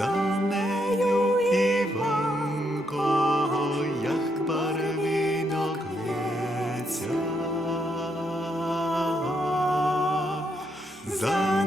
за нею Іванко, як барвінок в'ється. За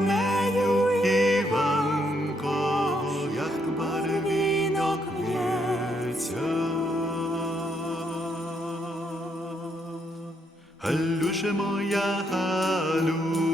Галюше моя Галю,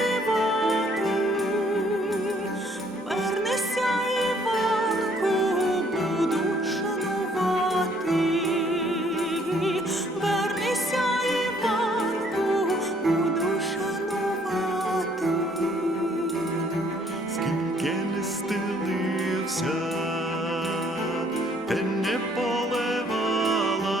темне поливала,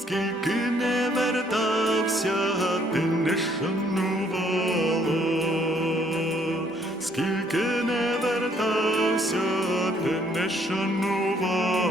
скільки не вертався, ти не шанувала, скільки не вертався, ти не шанувала.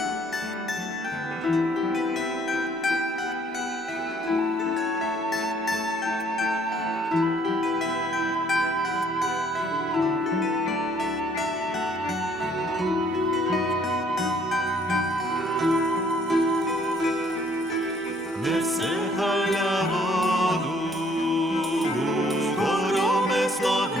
我。